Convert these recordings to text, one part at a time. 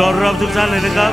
ต้อนรับทุกท่านเลยนะครับ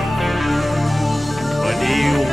วันนี้วง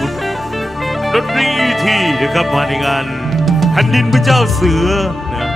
ดนตรีที่นะครับมาในงานแผ่นดินพระเจ้าเสือนะ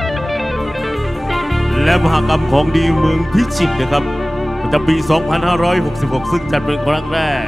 และมหากรรมของดีเมืองพิจิตรนะครับประจำปี 2566 ซึ่งจัดเป็นครั้งแรก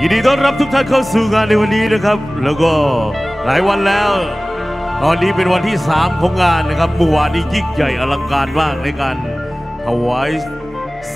ยินดีต้อนรับทุกท่านเข้าสู่งานในวันนี้นะครับ แล้วก็หลายวันแล้ว ตอนนี้เป็นวันที่ 3 ของงานนะครับเมื่อวานนี้ยิ่งใหญ่อลังการมากในการถวาย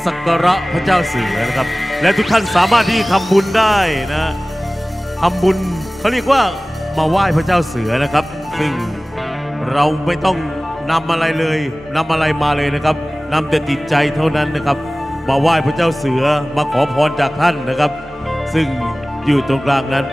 สักการะพระเจ้าเสือนะครับ และทุกท่านสามารถที่ทำบุญได้นะทำบุญเขาเรียกว่ามาไหว้พระเจ้าเสือนะครับ ซึ่งเราไม่ต้องนำอะไรเลยนำอะไรมาเลยนะครับนำแต่จิตใจเท่านั้นนะครับ มาไหว้พระเจ้าเสือมาขอพรจากท่านนะครับ ซึ่งอยู่ตรงกลางนั้น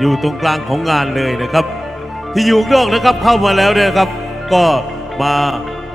อยู่ตรงกลางของงานเลยนะครับ ที่อยู่นอกนะครับเข้ามาแล้วนะครับ ก็มา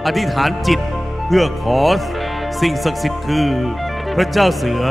อธิษฐานจิตเพื่อขอ สิ่งศักดิ์สิทธิ์คือพระเจ้าเสือ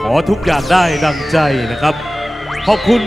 ขอทุกอย่างได้ดังใจนะครับ ขอบคุณ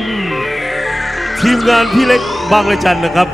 ทีมงานพี่เล็กบางระจันนะครับ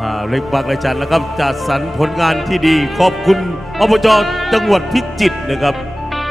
อาเล็กบางระจันนะครับจัดสรรผลงานที่ดี ขอบคุณอบจจังหวัดพิจิตรนะครับ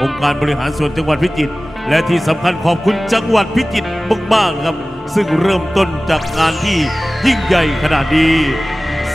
องค์การบริหารส่วนจังหวัดพิจิตรและที่สำคัญขอบคุณจังหวัดพิจิตรมากๆนะครับ ซึ่งเริ่มต้นจากงานที่ยิ่งใหญ่ขนาดนี้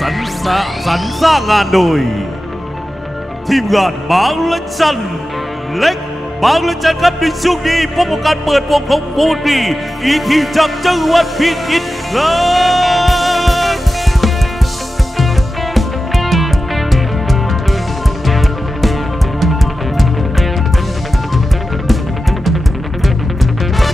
สรรสรรสร้างงานโดย ทีมงานบางละจันเล็กบางละจันครับในช่วงนี้พบกับการเปิดวงของโมดีอีทีจากจังหวัดพิจิตรครับ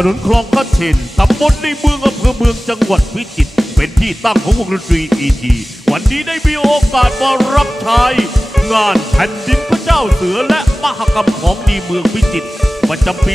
ถนนคลองข้าเชนตำบลในเมืองอำเภอเมืองจังหวัดพิจิตรเป็นที่ตั้งของวงดนตรีอีทีวันนี้ได้มีโอกาสมารับใช้งานแผ่นดินพระเจ้าเสือและมหกรรมของดีเมืองพิจิตรประจำปี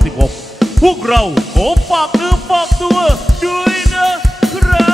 2566 พวกเราขอฝากเนื้อฝากตัวด้วยนะครับ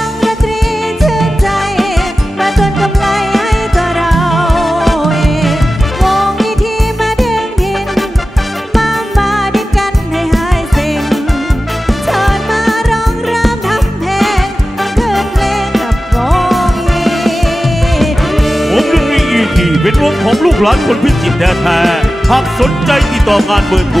ร้านคนพิจิตรแท้ๆหากสนใจติดต่องานเบอร์โทร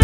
081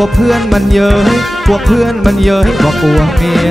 ตัวเพื่อนมันเย้ยกลัวเพื่อนมันเย้ยว่ากลัวเมีย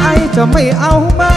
ไอจะไม่เอามา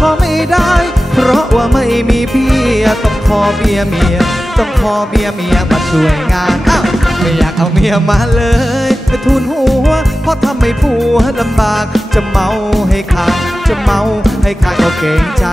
ก็ไม่ได้ เพราะว่าไม่มีเบียต้องขอเบียเมีย ต้องขอเบียเมียมาช่วยงานอ้าวไม่อยากเอาเมียมาเลยไปทุนหัว เพราะทำให้ผัวลำบาก จะเมาให้ขาดจะเมาให้ขาดก็เกรงใจ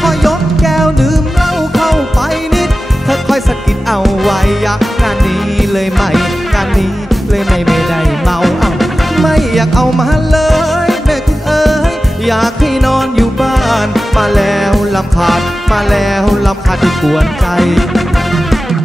พอยกแก้วดื่มเหล้าเข้าไปนิดเธอคอยสะกิดเอาไว้ยากงานนี้เลยไม่งานนี้ เลยไม่ไม่ได้เมาเอ้าไม่อยากเอามาเลยแม่คุณเอ๋ยอยากให้นอนอยู่บ้าน มาแล้วลำขาดมาแล้วลำขาดที่กวนใจ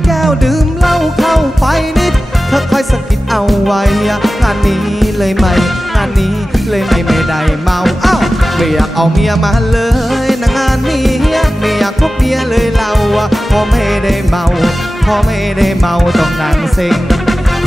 แก้วดื่มเหล้าเข้าไปนิดเธอคอยสะกิดเอาไว้งานนี้เลยไม่งานนี้เลยไม่ไม่ได้เมาเอ้าไม่อยากเอาเมียมาเลยนะงานนี้ไม่อยากพบเมียเลยเราพอไม่ได้เมาพอไม่ได้เมาต้องนั่งเซ็ง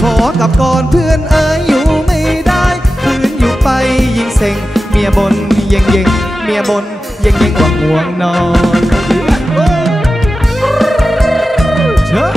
ขอกับก่อนเพื่อนเอ๋ยอยู่ไม่ได้คืนอยู่ไปยิ่งเซ็งเมียบนเย็งเย็งเมียบนเย็งเย็งว่าง่วงนอนเชอะ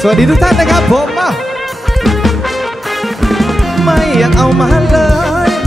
สวัสดีทุกท่านนะครับผม ไม่อยากเอามาเลย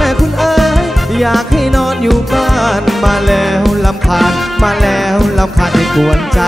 อยากให้นอนอยู่บ้านมาแล้วลำคาญมาแล้วลำคาญไม่กวนใจ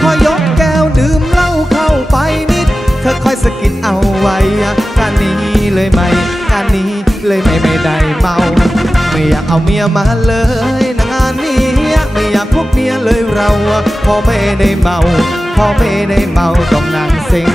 พอยกแก้วดื่มเหล้าเข้าไปนิด เธอคอยสะกิดเอาไว้อะงานนี้เลยไหมงานนี้เลยไม่ไม่ได้เมาไม่อยากเอาเมียมาเลยนะงานนี้ไม่อยากพบเมียเลยเราพอไม่ได้เมาพอไม่ได้เมาต้องนั่งเซ็ง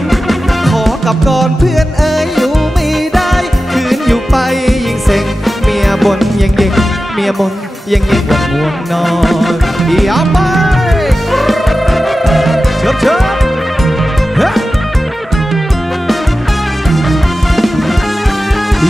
ขอกับก่อนเพื่อนเอ๋ยอยู่ไม่ได้ คืนอยู่ไปยิ่งเซ็ง บนยังเย็งเมียบนยังเย็งว่าง่วงนอนเดี๋ยวไปเชิบเชิบเฮ้ย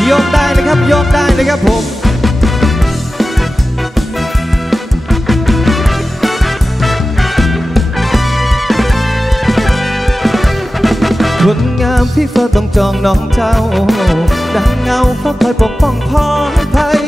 โยกได้นะครับโยกได้นะครับผมามที่เฝ้าต้องจองน้องเจ้า ดังเงาเฝ้าคอยปกป้องพ้องไทย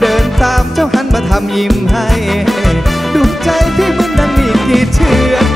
เดินตามเจ้าหันมาทำยิ้มให้ ดูใจพี่มันดังมีกรีดเชือก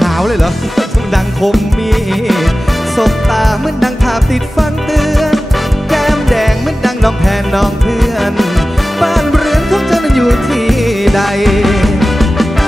หาวเลยเหรอต้องดังคมมีสบตาเหมือนดังภาพติดฟังเตือน แก้มแดงเหมือนดังน้องแพนน้องเพื่อน บ้านเรือนของเจ้านั้นอยู่ที่ใด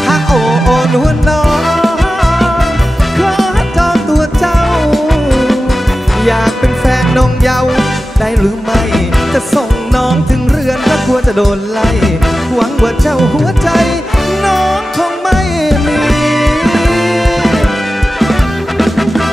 ฮักโอโอนวลน้อง น้องเยาว์ได้หรือไม่ จะส่งน้องถึงเรือนถ้ากลัวจะโดนไล่หวังว่าเจ้าหัวใจ น้องคงไม่มี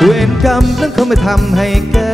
เวรกรรมนั้นเขาไม่ทำให้เกิ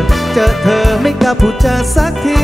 ดเจอเธอไม่กล้าพูดจาสักที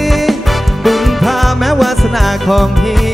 บุญพาแม้วาสนาของพี่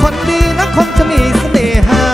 คนดีนะคงจะมีเสน่หา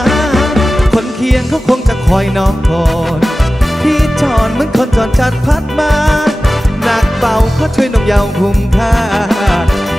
คนเคียงเขาคงจะคอยน้องก่อน พี่จอนเหมือนคนจอนจัดพัดมาหนักเบาก็ช่วยน้องเยาวคุ้มค่า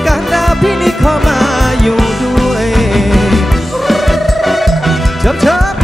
การดาพี่นี่ขอมาอยู่ด้วยเชิบเชิบ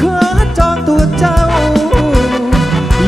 ขอจองตัวเจ้า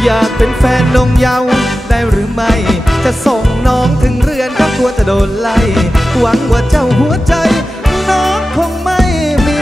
อยากเป็นแฟนนงเยา จะโดนไล่ หวังว่าเจ้าหัวใจน้องคงไม่มี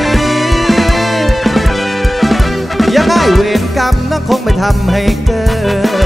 ยังไงเวรกรรมน้องคงไม่ทำให้เกิ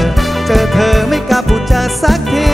ด เจอเธอไม่กล้าพูดจาสักที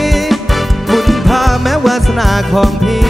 บุญพาแม้วาสนาของพี่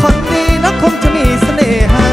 คนดีน้องคงจะมีเสน่หา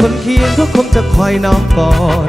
คนเคียงก็คงจะคอยน้องก่อน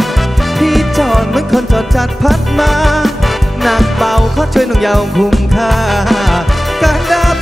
พี่จอดเหมือนคนจอดจัดพัดมาหนักเบาขอช่วยน้องยาวคุ้มค่า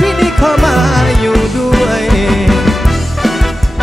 พี่นี่ขอมาอยู่ด้วย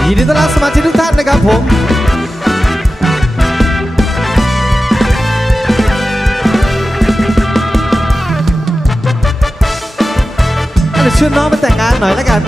ยินดีต้อนรับสมาชิกทุกท่านนะครับผมเดี๋ยวชวนน้องไปแต่งงานหน่อยแล้วกัน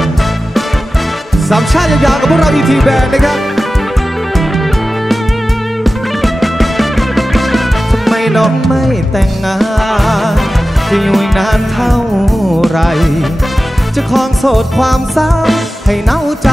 สามชาติยาวๆกับพวกเราอีทีแบนนะครับทำไมน้องไม่แต่งงาน จะอยู่อีกนานเท่าไหร จะคลองโสดความเศร้า ให้เน่าใจ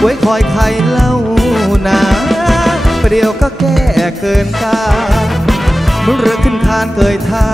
ไว้คอยใครเล่านาประเดี๋ยวก็แก้เกินกามุนเรือขึ้นคานเกยท่า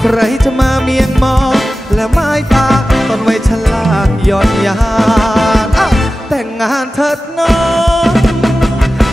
ใครจะมาเมียงมอง และไม้ตาตอนไว้ฉลาดย้อนยานแต่งงานเถิดน้อง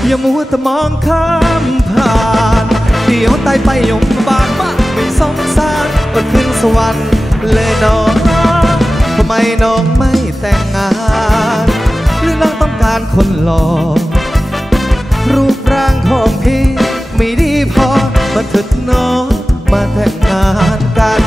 อย่ามัวแต่มองข้ามผ่าน เดี๋ยวตายไปยมบาลมาไม่สงสารอดขึ้นสวรรค์เลยน้อง ไมน้องไม่แต่งงาน หรือน้องต้องการคนหล่อรูปร่างของพี่ไม่ดีพอมาถิดน้องมาแต่งงานกัน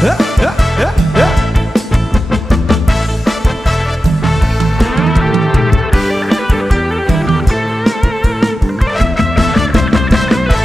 เฮ้เฮ้เฮ้เฮ้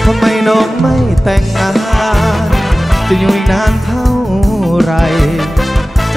ทำไมน้องไม่แต่งงาน จะอยู่อีกนานเท่าไหร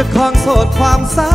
จะคลองโสดความเศร้า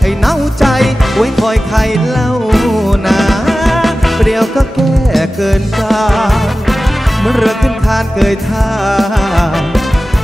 ให้เน่าใจไว้คอยใครเล่านาเดี๋ยวก็แก้เกินกาลเมื่อเรือขึ้นคานเกยท่า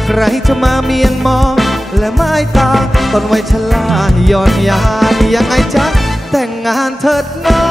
ใครจะมาเมียงมอง และไม้ตาตอนไว้ชลาย้อนยานยังไงจ๊ะ แต่งงานเถิดน้อ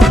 ง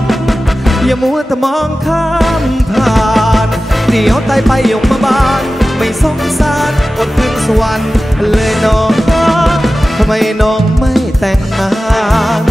อย่ามัวแต่มองข้ามผ่านเดี๋ยวตายไปยงมาบาน ไม่สงสารอดถึงสวรรค์เลยน้องทำไมน้องไม่แต่งงาน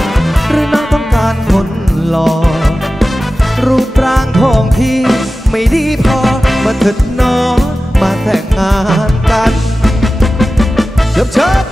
หรือน้องต้องการคนหล่อรูปร่างของพี่ไม่ดีพอมาถึดน้องมาแต่งงานกันเชิบเชิบ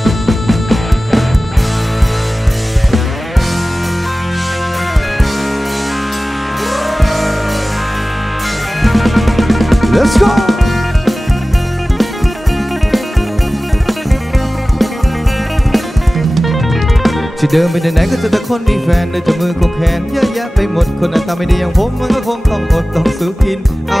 เดินไปไหนก็เจอแต่คนมีแฟนได้จับมือคงแขนเยอะแยะไปหมดคนหน้าตาไม่ดีอย่างผมมันก็คงต้องอดต้องสู้กินเอา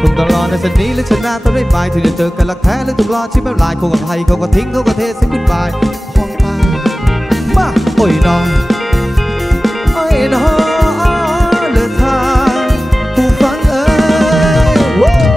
คงต้องรอในสันนี้หรือชนะต้องได้บายถึงจะเจอกันรักแท้หรือถูกรอชิบไม่ลายคงกับใครเขาก็ทิ้งเขาก็เทสิกุดบายห้องตายมาโอ้ยน้องโอ้ยน้องเลือทางผู้ฟังเอ้ย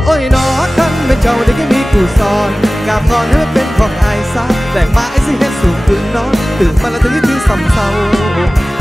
โอ้ยน้องคันเป็นเจ้าได้แค่มีกูสอนกราบก่อนให้ มันองไอ้ซะแต่มาไอ้สิเห็นสูงขึ้นนอนตื่นมาแล้วถึงที่ที่สำเศร้า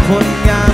คนงาม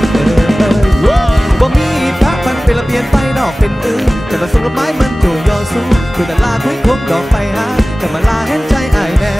เอ้ยบ่มีพระมันเป็นระเบียนไปนอกเป็นอื่นแต่ละส่งดอกไม้มันโจยอสู้คือแต่ลาคุยคงดอกไปหาแต่มาลาเห็นใจอายแน่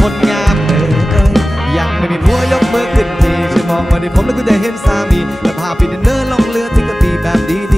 คนงามเอ้ยยังไม่มีผัวยกมือขึ้นทีจะมองมาที่ผมแล้วก็ได้เห็นสามีแล้วพาไปเดินเนอร์ล่องเรือที่กระบี่แบบดีๆ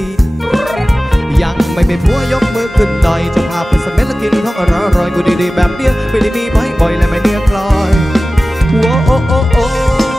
ไม่เป็นผัวยกมือขึ้นหน่อยจะพาไปสเม็ดและกินของอร่อยกูดีๆแบบเนี้ยไม่ได้มีบ่อยๆและไม่เนื้อคลอยว้าโอ้โอ้โอ้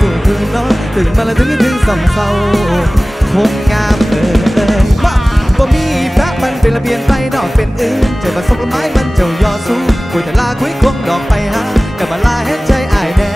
สิเห็นสูงคืนน้อยตื่นมาแล้วถึงถึงสองเศร้าคนงามเอ้ยเอ้ยบ้าบ่มีพระมันเป็นระเบียนไปดอกเป็นอื่นใจมาสกไม้มันเจ้ายอสู้คุยแต่ลาคุยคงดอกไปหาแต่มาลาเห็นใจอายแน่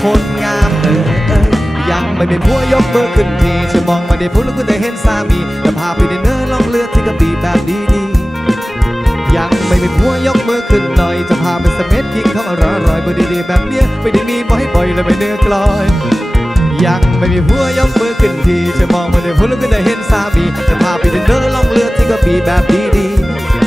คนงามเออเออยังไม่เป็นผัวยกมือขึ้นทีจะมองมาได้พูดแล้วก็ได้เห็นสามีแล้วพาไปดินเนอร์ล่องเรือดที่กระบี่แบบดี ยังไม่เป็นผัวยกมือขึ้นหน่อย จะพาไปสเม็ดกินของอร่อยอร่อยๆดีๆแบบเนี้ยไม่ได้มีบ่อยบ่อยๆและไม่เนื้อกลอย ยังไม่มีผัวยกมือขึ้นทีจะมองมาได้พูดแล้วก็ได้เห็นสามีจะพาไปเดินเนอร์ล่องเรือที่กระบี่แบบดี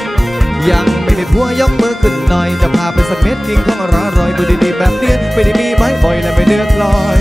ๆยังไม่มีผัวยกมือขึ้นหน่อย จะพาไปสเม็ดกินของอร่อยอร่อยมือดีๆแบบเนี้ยไม่ได้มีไม้บ่อยและไม่เนื้อกลอย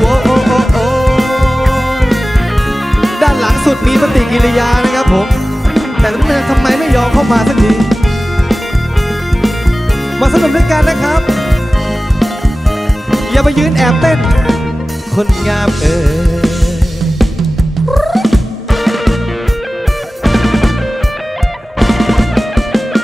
โอ้โอ้โอ้ด้านหลังสุดมีปฏิกิริยานะครับผม แต่ทำไมไม่ยอมเข้ามาสักที มาสนุกด้วยกันนะครับ อย่าไปยืนแอบเต้น คนงามเอ๋ย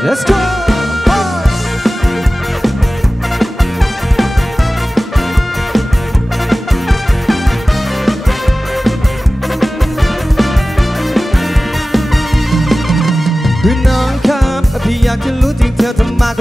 Let's go!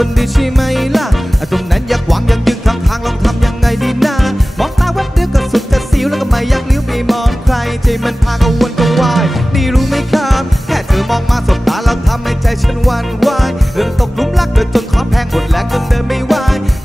คนดีใช่ไหมล่ะ ตรงนั้นอยากหวังอยากยืนข้างทางลองทำยังไงดีนะมองตาแวัดเดียวก็สุดจะสิวแล้วก็ไม่อยากเลี้ยวไปมองใคร ใจมันพากังวลกังวายนี่รู้ไหมครับ แค่เธอมองมาสบตาแล้วทำให้ใจฉันวันวายเรื่องตกหลุมรักเดินจนคอแพงหมดแรงจนเดินไม่ไหว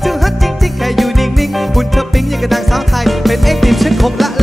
เจอฮัทจริงๆแค่อยู่นิ่งๆบุญเธอปิ๊งยังกระดังสาวไทย เป็นเอ็กซ์ติมฉันคงละ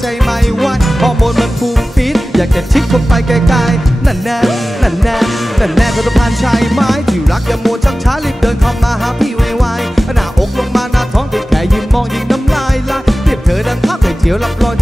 ใจไม่วันฮอร์โมนมันฟูฟิตอยากจะชิดเข้าไปไกลๆนั่นแน่นั่นแน่นั่นแน่เธอจะผ่านชายไม้ที่รักอย่ามัวชักช้ารีบเดินเข้ามาหาพี่ไวๆหน้าอกลงมาหน้าท้องติดแค่ยิ้มมองยิงน้ำลายละเรียบเธอดันภาพใส่เฉียวลับลอย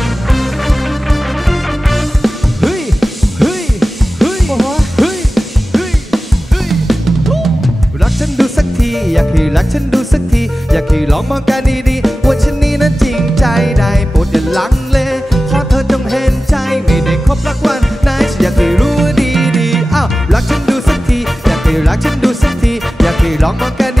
ให้รักฉันดูสักที อยากให้ลองมองกัน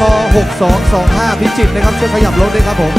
6225 พิจิตรนะครับช่วยขยับรถด้วยครับผม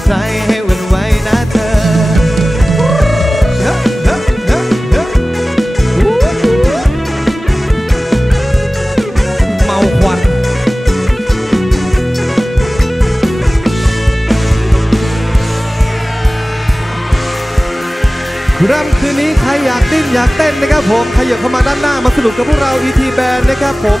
หน้ามาสนุกกับพวกเรา ET Band นะครับผม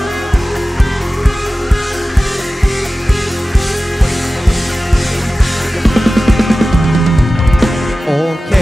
โอเค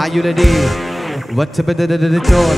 Are you ready What to be the the the the joy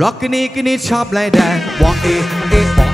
Rock นี้กันนี่ชอบไล่แดง Walk it it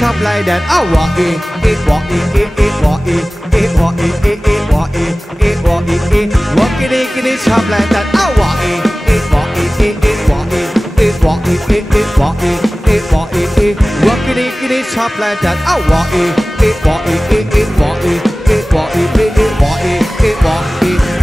shop like that. I walk it, it walk it, it it walk it, it walk it, it it walk it, it walk it, it walk it, it it shop like that. I walk it, it walk it, it it walk it, it walk it, it it walk it, it walk it, it walk it, it it shop like that. I walk it, it walk it, it it walk it, it walk it, it it walk it, it walk it.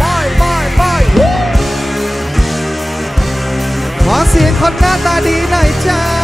ขอเสียงคนหน้าตาดีหน่อยจ้า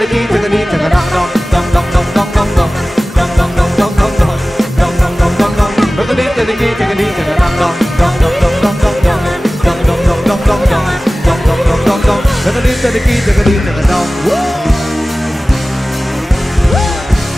ตะกี้ตะก็ดีแตะก็ดีแต่ก็อง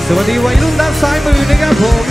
สวัสดีวัยรุ่นด้านซ้ายมือนะครับผม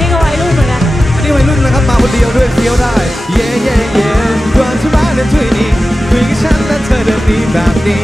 นี่ก็วัยรุ่นเหมือนกันอันนี้วัยรุ่นนะครับมาคนเดียวด้วยเฟี้ยวได้ เย่เย่เย่ก่อนที่บ้านจะช่วยนี่คุยกับฉันและเธอเดินนี้แบบนี้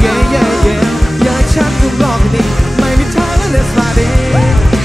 เย่เย่เย่อยากให้ฉันถูกหลอกกันนี่ไม่มีทางเลยสมา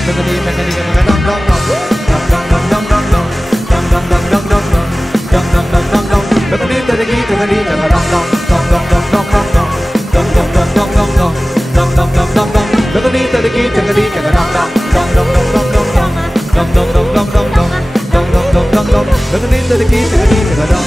ดีมันก็ดีมันก็ดีมันก็ต้องต้องต้องต้องต้องต้องต้องต้องต้องต้องต้องต้องต้องต้องต้องต้องต้องต้องมันก็ดีแต่ตะกี้แต่ก็ดีแต่ก็ต้องต้องต้องต้องต้องต้องต้องต้องต้องต้องต้องต้องต้องต้องต้องต้องต้องต้องแล้วก็ดีแต่ตะกี้แต่ก็ดีแต่ก็ต้องต้องต้องต้องต้องต้องต้องต้องต้องต้องต้องต้องต้องต้องต้องต้องต้องแล้วก็ดีแต่ตะกี้แต่ก็ดีแต่ก็ต้อง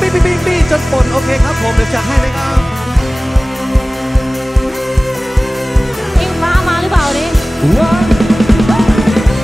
ปี้ปี้ปี้ปี้จนปนโอเคครับผมเดี๋ยวจะให้เลยครับ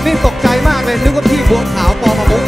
นี่ตกใจมากเลยนึกว่าพี่บัวขาวปอมาบุก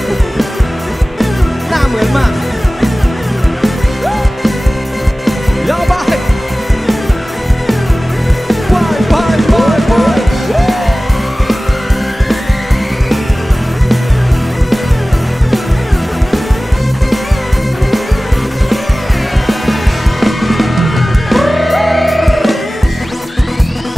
หน้าเหมือนมาก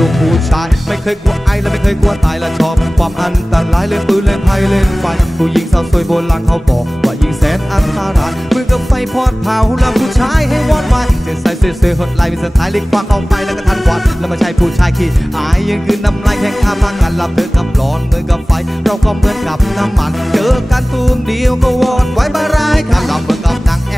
ลูกผู้ชาย ไม่เคยกลัวไอและไม่เคยกลัวตายและชอบความอันตรายเล่นปืนเล่นไพ่เล่นไฟผู้หญิงสาวสวยโบราณเขาบอกว่ายิงแสนอันตรายมือกับไฟพอดเผาแล้วผู้ชายให้วอดวายเจอใส่เสื้อเสื้อหดไหลมีสไตล์เล็กกว่าเข้าไปแล้วก็ทันควันแล้วม่ใช่ผู้ชายขี้อายยังคือน้ำลายแข่งข้ามทางกันรับเธอกับร้อนมือกับไฟ เราก็เหมือนกับน้ำมันเจอกันตูมเดียวก็วอดไว้บารายครับเราเหมือนกับหนังแอ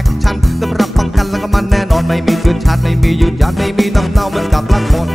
คชั่นแต่รับประกันแล้วก็มันแน่นอนไม่มีเชือนชัดไม่มียืนยันไม่มีน้ำเน่าเหมือนกับละคร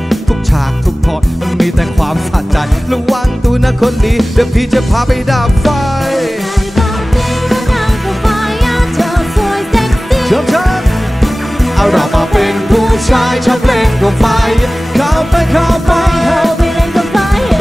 ฉากทุกตอนมันมีแต่ความสะใจระวังตัวนะคนดี เดี๋ยวพี่จะพาไปดับไฟเชิญเชิญเอาเรามาเป็นผู้ชายชอบเล่นกับไฟเข้าไปเข้าไป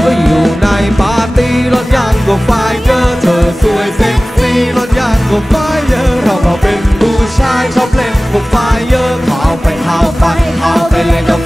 ก็อยู่ในปาร์ตี้รถยางกับไฟเจอเธอสวยเซ็กซี่รถยางกับไฟเยอะเรามาเป็นผู้ชายชอบเล่นกับไฟเยอะเข้าไปเข้าไปเข้าไปเล่นกับไฟเยอะ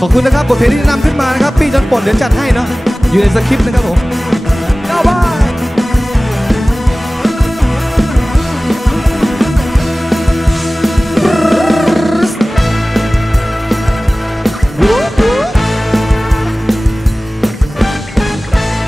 ขอบคุณนะครับบทเพลงที่นำขึ้นมานะครับพี่จอนปลดเดี๋ยวจัดให้เนาะอยู่ในสคริปต์นะครับผมเอาไป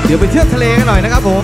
เดี๋ยวไปเที่ยวทะเลกันหน่อยนะครับผม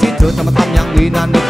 ที่เธอจะมาทำอย่างนี้นั้น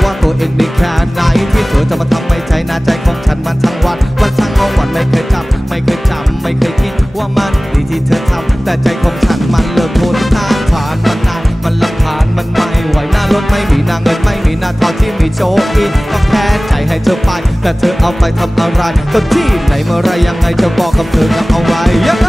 องดีแค่ไหนที่เธอจะมาทำไม่ใจน่าใจของฉันมันทั้งวันวันทั้งของวันไม่เคยจำไม่เคยจำไม่เคยคิดว่ามันดีที่เธอทำแต่ใจของฉันมันเลิกทนทานผ่านมันนานมันลำพานมันไม่ไหวหน้ารถไม่มีหน้าเงินไม่มีหน้าทองที่มีโชคอีกก็แค่ใจให้เธอไปแต่เธอเอาไปทำอะไรก็ที่ไหนเมื่อไรยังไงจะบอกกับเธอกับเอาไว้ยังไง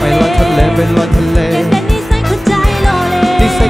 ไปลอยทะเลไปลอยทะเล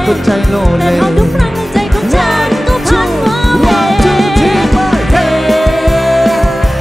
คนใจโลเลแต่เขาทุกครั้งในใจของฉันก็พันว่าเว One, two, three, four, hey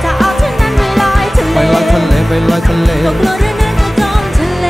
จะเอาฉันนั้นไปลอยทะเลไปลอยทะเลไปลอยทะเลก็กลัวเรื่องนั้นจะจมทะเล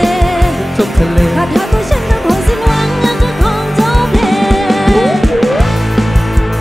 จบทะเลถ้าหากว่าฉันนั้นคงสิ้นหวังแล้วก็คงจบเพลง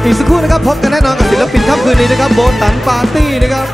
อีกสักครู่นะครับพบกันแน่นอนกับศิลปินค่ำคืนนี้นะครับโบตันปาร์ตี้นะครับ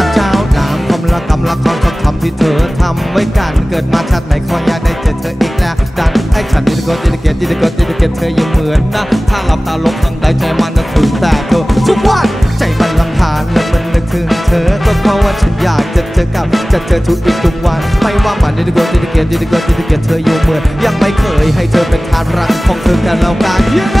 ำละกำละครชอบทำที่เธอทำไว้กันเกิดมาชาติไหนขออยากได้เจอเธออีกแล้วดันให้ฉันดิเกตดิเกตดิเกตดิเกตเธอยังเหมือนนะถ้าหลับตาลงทางใดใจมันนึกถึงแต่เธอทุกวันใจมันลำพานและมันนึกถึงเธอก็เพราะว่าฉันอยากจะเจอกับจะเจอทุกอีกทุกวันไม่ว่ามันดิเกตดิเกตดิเกตดิเกตเธออยู่เหมือนยังไม่เคยให้เธอเป็นทานรักของเธอกันแล้วกันยังไง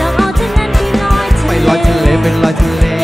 จะเอาฉันนั้นไปลอยทะไปเลลอยทะเลเป็นลอยทะเล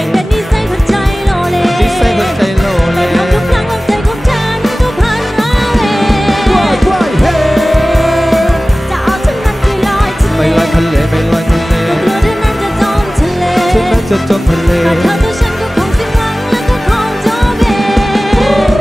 จะจมทะเลถ้าเธอตัวฉันก็คงสิ้นหวังและก็คงจบเพลง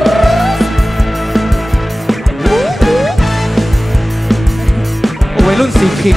โอ้วัยรุ่นสีคิง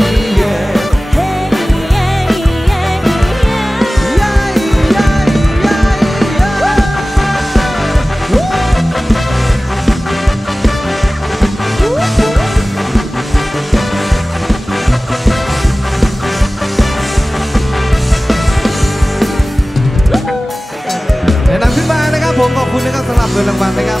ผมขอบคุณนะครับสำหรับเงินรางวัลนะครับ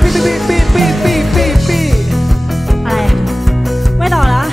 ปีปีปีปีปีปีปีอะไรไม่ต่อละ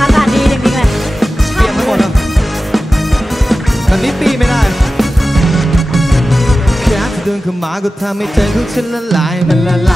อากาศดีจริงๆเลยเปลี่ยนทั้งหมดนะแบบนี้ปีไม่ได้แค่เดินเข้ามาก็ทำให้ใจของฉันละลายมันละลายละล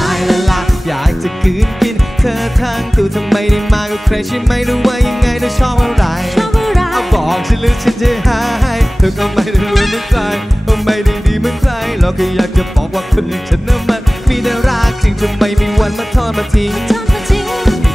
าย ทั้งตัวทำไมได้มากับใครใช่ไหมหรือว่ายังไงเธอชอบอะไรชอบอะไรเอาบอกฉันหรือฉันจะหายเธอก็ไม่ได้รวยเหมือนใครก็ไม่ได้ดีเหมือนใครเราแค่อยากจะบอกว่าคนอย่างฉันน่ะมันมีแต่รักจริงจนไม่มีวันมาทอดมาทิ้งชอบจริง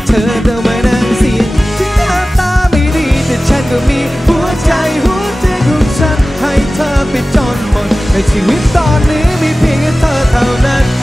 เธอเดินมานั่งเสียงที่หน้าตาไม่ดีแต่ฉันก็มีหัวใจหัวใจของฉันให้เธอไปจนหมดในชีวิตตอนนี้มีเพียงแค่เธอเท่านั้น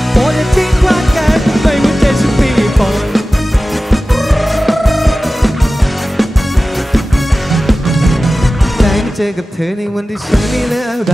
อกับเธอในวันที่ฉันไม่เหลืออะไร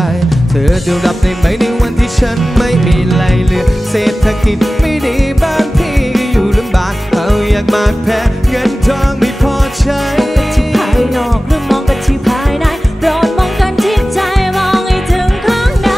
เธอจะรับได้ไหมในวันที่ฉันไม่มีอะไรเหลือ เศรษฐกิจไม่ดีบ้านพี่ก็อยู่ลำบากเอาอยากมากแพ้เงินทองไม่พอใช้ๆที่ภายนอกหรือมองกันที่ภายในโปรดมองกันที่ใจมองให้ถึงข้างใน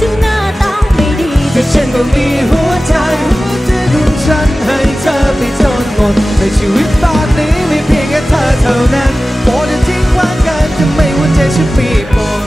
ถึงหน้าตาไม่ดีแต่แต่ฉันก็มีหัวใจหัวใจของฉันให้เธอไปจนหมดในชีวิตตอนนี้มีเพียงแค่เธอเท่านั้นโปรดอย่าทิ้งข ว้างกันทำไมหัวใจฉันปีบน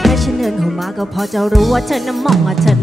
แค่ฉันเดินเข้ามาก็พอจะรู้ว่าเธอน่ะมองอะเธอ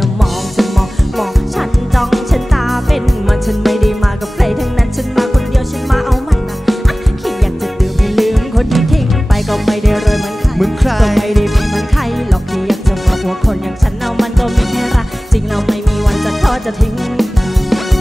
จะทอดจะทิ้ง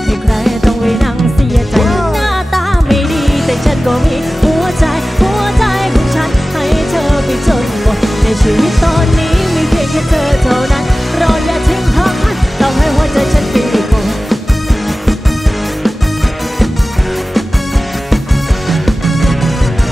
ให้ใครต้องไปนั่งเสียใจหน้าตาไม่ดี แต่ฉันก็มีหัวใจ หัวใจของฉัน ให้เธอไปจนหมด ในชีวิตตอนนี้มีเพียงแค่เธอเท่านั้นโปรดอย่าทิ้งทางมันทำให้หัวใจฉันปีกโก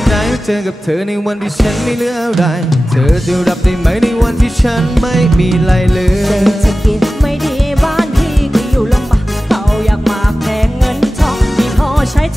ได้เจอกับเธอในวันที่ฉันไม่เหลืออะไร เธอจะรับได้ไหมในวันที่ฉันไม่มีอะไรเหลืเ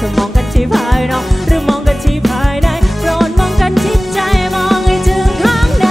ธอมองกันที่ภายนอกหรือมองกันที่ภายในโปรดมองกันที่ใจมองให้ถึงข้างใน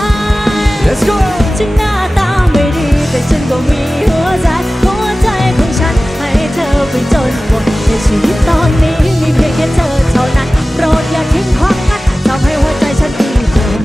Let's go ฉันหน้าตาไม่ดีแต่ฉันก็มีหัวใจหัวใจของฉันให้เธอไปจนหมดในชีวิตตอนนี้มีเพียงแค่เธอเท่านั้นโปรดอย่าทิ้งความรักทำให้หัวใจฉันดีเดิม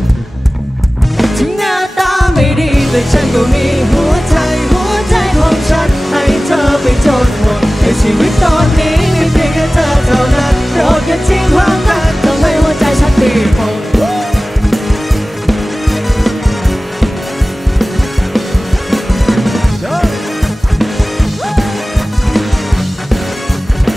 ฉันหน้าตาไม่ดีแต่ฉันก็มีหัวใจหัวใจของฉันให้เธอไปจนหมดในชีวิตตอน 这头难，我愿惊慌。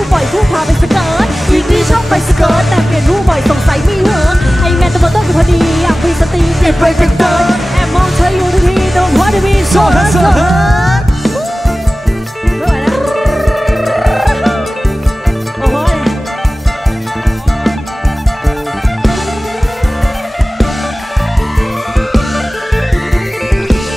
รูปบ่อยคู่พาไปสเกิร์ตวีคดีชอบไปสเกิร์ตแต่เปลี่ยนรูปบ่อยสงสัยมีเหินไอแมนตะวันตกอยู่พอดีอยากมีสติเปลี่ยนไปเป็นเกิร์ตแอบมองเธออยู่ทุกทีโดนหัวทีวีโซเฮอร์เซอ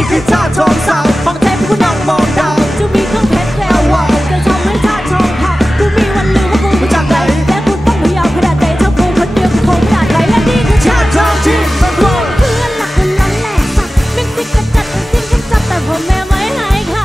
นี่คือชาติทองสาวฟังเทพผู้นำมองดาวจะมีเครื่องเพชรแครวาวจะทำให้ชาติทองพังกูมีวันลืมว่ากูมาจากไหนและกูต้องพยายามขนาดไหเถ้ากูคนเดียวกูคงไม่อาจไหและนี่คือชาติทองที่เป็นพลเพื่อนหลักคนนั้นแหละสักมิกซิกกระจัดกระจิ้งกระจับแต่พ่อแม่ไม่หายค่ะ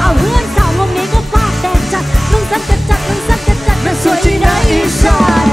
เอาเพื่อนสาววงนี้ก็ฟากแดงจัดมึงสั้นกระจัดมึงสั้นกระจัดไม่สวยจีน่าอีชาน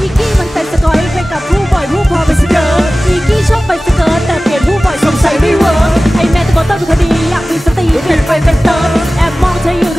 มิกกี้มันเป็นสกอยไปกับผู้บ่อยผู้พอไปสเกิร์ตอีกี้ชอบไปสเกิร์ต เปลี่ยนผู้บ่อยสงสัยไม่เวิร์กไอแม่ตะโกนต้นคดีอยากมีสติเปลี่ยนไปเป็นเติร์แอบมองเธออยู่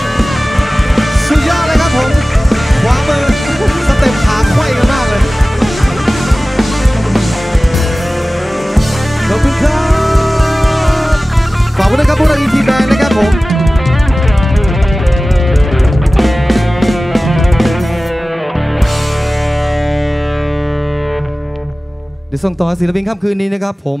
ส่งต่อศิลปินค่ำคืนนี้นะครับผม